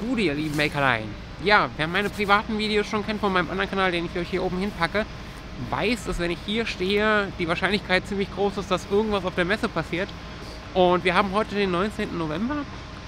tut ihr lieben Makerlein? Ja, wer meine privaten Videos schon kennt von meinem anderen Kanal, den ich euch hier oben hinpacke, weiß, dass wenn ich hier stehe, die Wahrscheinlichkeit ziemlich groß ist, dass irgendwas auf der Messe passiert. Und wir haben heute den 19. November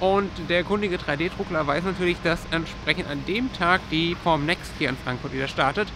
und der kundige 3D-Druckler weiß natürlich, dass entsprechend an dem Tag die Form Next hier in Frankfurt wieder startet.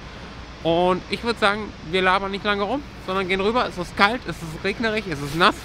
Und ich würde sagen, wir labern nicht lange rum, sondern gehen rüber. Es ist kalt, es ist regnerig, es ist nass.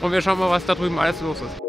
Und wir schauen mal, was da drüben alles los ist.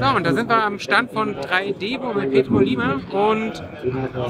So, und da sind wir am Stand von 3Devo mit Petro Lima und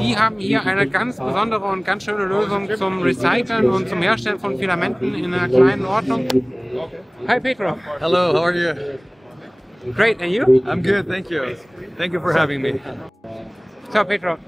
die haben hier eine ganz besondere und ganz schöne Lösung zum Recyceln und zum Herstellen von Filamenten in einer kleinen Ordnung. Hi Petro. Hello, how are you? Great, and you? I'm good, thank you. Thank you for having me. So Petro,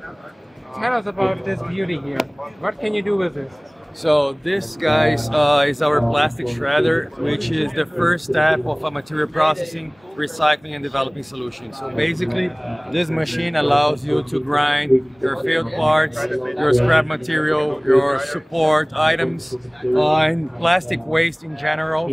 tell us about this beauty here. What can you do with this? So this, guys, uh, is our plastic shredder, which is the first step of a material processing, recycling, and developing solutions. So basically, this machine allows you to grind your failed parts, your scrap material, your support items, uh, and plastic waste in general,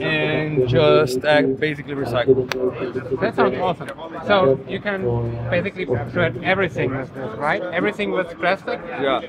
and just uh, basically recycle. That sounds awesome. So you can basically shred everything with this, right? Everything with plastic? Yeah,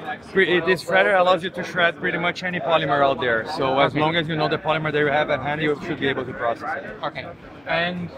this shredder allows you to shred pretty much any polymer out there. So as Okay. long as you know the polymer that you have at hand, you should be able to process it. Okay. And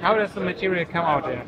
how does the material come out there?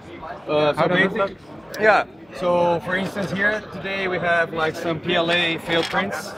Uh, How so basic-? Yeah. So for instance, here today we have like some PLA failed prints.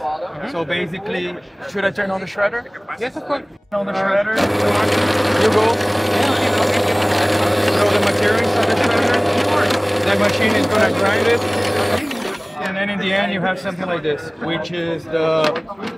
So basically, should I turn on the shredder? Yes, of course. Turn on the shredder. You go. Throw the material inside the shredder. That machine is gonna grind it. And then in the end, you have something like this, which is the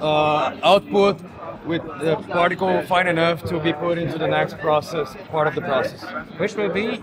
uh, output with the particle fine enough to be put into the next process, part of the process, Which will be?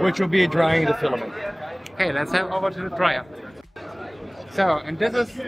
which will be drying the filament. Okay, let's head over to the dryer. So, and this is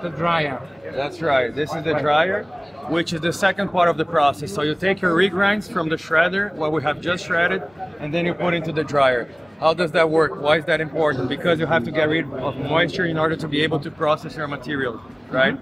the dryer. That's right. This is the dryer, which is the second part of the process. So you take your regrinds from the shredder, what we have just shredded, and then you put into the dryer. How does that work? Why is that important? Because you have to get rid of moisture in order to be able to process your material, right?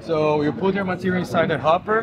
So you put your material inside the hopper.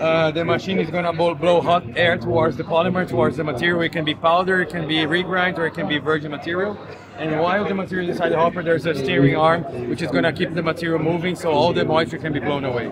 Uh, the machine is gonna blow, blow hot air towards the polymer, towards the material. It can be powder, it can be regrind, or it can be virgin material. And while the material is inside the hopper, there's a steering arm, which is gonna keep the material moving, so all the moisture can be blown away.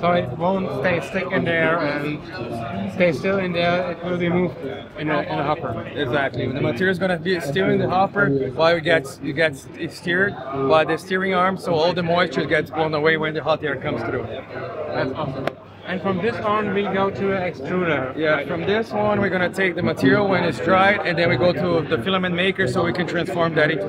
So it won't stay stick in there and stay still in there. It will be moved in a, in a hopper. Exactly. The material is gonna be still in the hopper while it gets it gets steered by the steering arm, so all the moisture gets blown away when the hot air comes through. That's awesome. And from this on, we go to an extruder. Yeah, from this one we're gonna take the material when it's dried and then we go to the filament maker so we can transform that into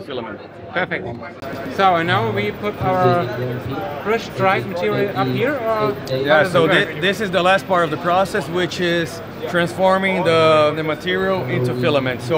filament. Perfect. So, now we put our fresh dried material up here, or Yeah, so thi- this is the last part of the process, which is transforming the, the material into filament. So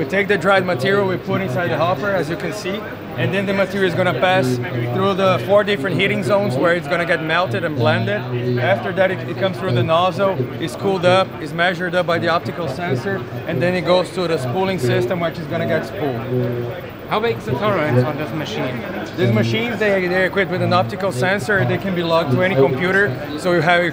we take the dried material, we put inside the hopper, as you can see, and then the material is gonna pass through the four different heating zones where it's gonna get melted and blended. After that, it, it comes through the nozzle, it's cooled up, is measured up by the optical sensor, and then it goes to the spooling system, which is gonna get spooled. How big is the tolerance on this machine? These machines, they, they're equipped with an optical sensor. They can be logged to any computer, so you have you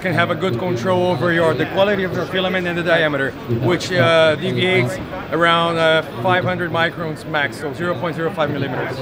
can have a good control over your the quality of your filament and the diameter, which uh, deviates around uh, 500 microns max, so 0.05 millimeters.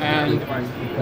And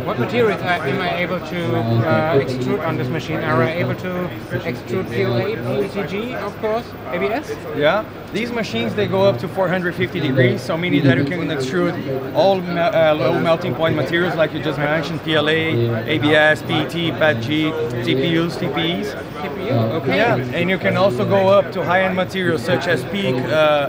what materials are, am I able to uh, extrude on this machine? Are I able to extrude PLA, PETG, of course, ABS? Yeah, these machines they go up to 450 degrees, so meaning that you can extrude all uh, low melting point materials like you just mentioned, PLA, ABS, PET, PETG, TPUs, TPEs. TPU. Okay. Yeah, and you can also go up to high-end materials such as PEEK, uh,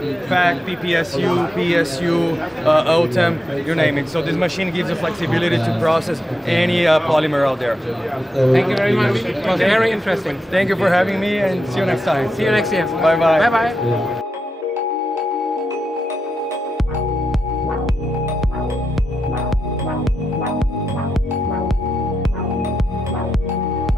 PEKK, PPSU, PSU, uh, ULTEM, you name it. So this machine gives you flexibility to process any uh, polymer out there. Thank you very much. It was very interesting. Thank you for having me and see you next time. See you next year. Bye-bye. Bye bye.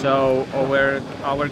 So our our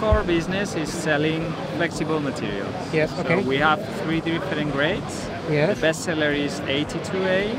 core business is selling flexible materials. Yes, okay. We have three different grades. Yes. The best seller is 82A,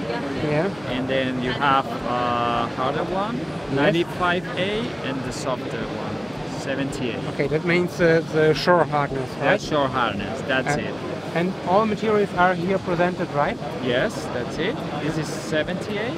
Yeah. and then you have a harder one, 95A, and the softer one, 78. Okay, that means uh, the shore hardness, right? That's shore harness. That's And- it. And all materials are here presented, right? Yes, that's it. This is 78,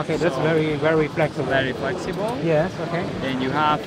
Okay, that's So- very, very flexible. very flexible. Yes, okay. Then you have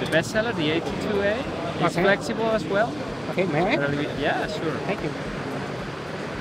the bestseller, the 82A. It's Okay. flexible as well. Okay, may I? A little bit- Yeah, sure. Thank you.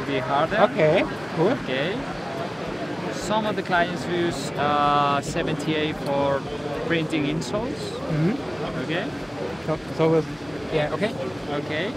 The harder. Okay, good. Okay. Some of the clients use uh, 78 for printing insoles. hmm Okay. So, so yeah, okay. Okay.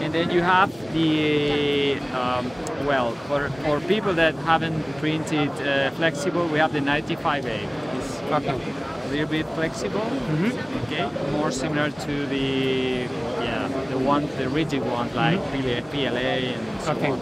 And then you have the um, well for for people that haven't printed uh, flexible, we have the 95A. It's Okay. a little bit flexible. hmm Okay. More similar to the yeah the one the rigid one like PLA, PLA and so Okay. on.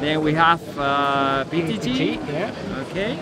Then we have uh, PTG. yeah. Okay.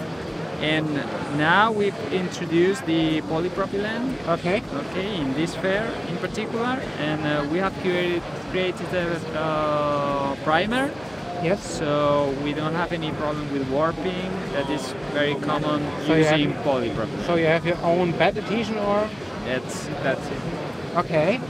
And now we've introduced the polypropylene, Okay. okay, in this fair in particular, and uh, we have created, created a uh, primer, Yes. so we don't have any problem with warping. That is very common So you have- using polypropylene. So you have your own bed adhesion or? that's that's it. Okay.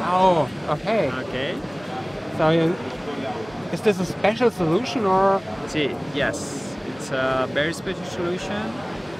Oh, okay. Okay. So you, is this a special solution or? See, yes, it's a very special solution.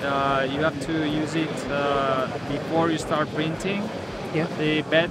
Uh, you have to use it uh, before you start printing. Yeah. The bed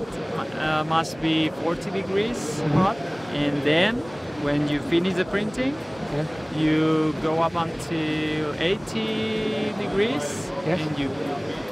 uh, must be 40 degrees hot, and then when you finish the printing, Yeah. you go up until 80 degrees, Yes. and you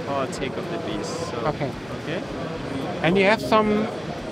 uh, take off the piece. So, Okay. Okay. And you have some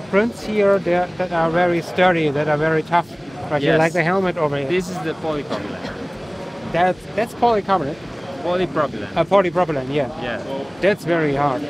prints here that, that are very sturdy, that are very tough. Like, you Yes. like the helmet over here. This is the polypropylene. That's that's polycarbonate. Polypropylene. Uh, polypropylene, yeah. yeah. That's very hard.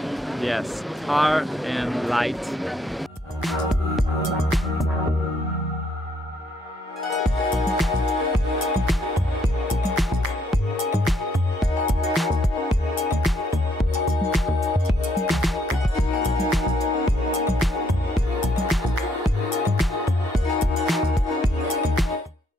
Yes. Hard and light.